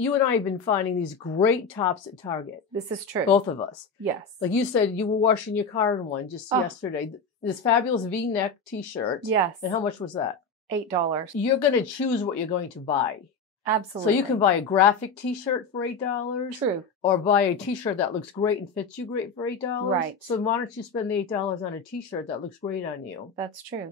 you and I have been finding these great tops at Target, This is true. both of us. Yes. Like you said, you were washing your car in one just Oh. yesterday. This fabulous V-neck T-shirt. yes. And how much was that? Eight dollars. You're going to choose what you're going to buy. Absolutely. So you can buy a graphic T-shirt for eight dollars, True. or buy a T-shirt that looks great and fits you great for eight dollars. Right. So why don't you spend the eight dollars on a T-shirt that looks great on you? That's true.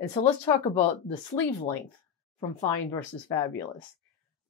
And so let's talk about the sleeve length from Fine versus Fabulous.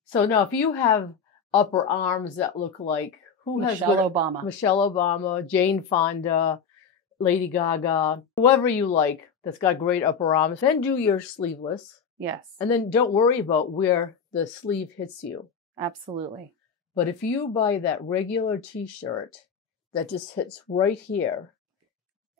So now, if you have upper arms that look like who has Michelle good- Obama. Michelle Obama, Jane Fonda, Lady Gaga, whoever you like that's got great upper arms, then do your sleeveless. yes. And then don't worry about where the sleeve hits you. Absolutely. But if you buy that regular t shirt that just hits right here,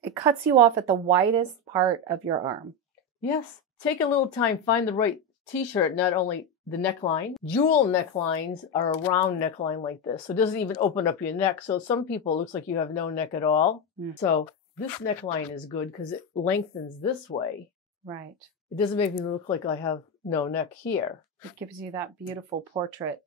It cuts you off at the widest part of your arm. yes, take a little time, find the right t shirt, not only the neckline. Jewel necklines are a round neckline like this, so it doesn't even open up your neck. So some people it looks like you have no neck at all. Mm. So this neckline is good because it lengthens this way. Right. It doesn't make me look like I have no neck here. It gives you that beautiful portrait.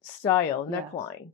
Style Yes. neckline.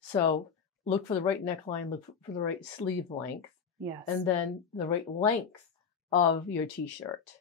So look for the right neckline, look for the right sleeve length, Yes. and then the right length of your t-shirt.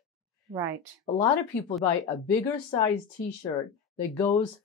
Right. A lot of people buy a bigger size t-shirt that goes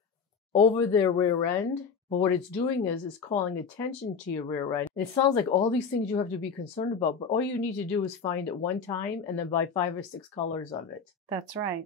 over their rear end, but what it's doing is it's calling attention to your rear end. It sounds like all these things you have to be concerned about, but all you need to do is find it one time and then buy five or six colors of it. That's right.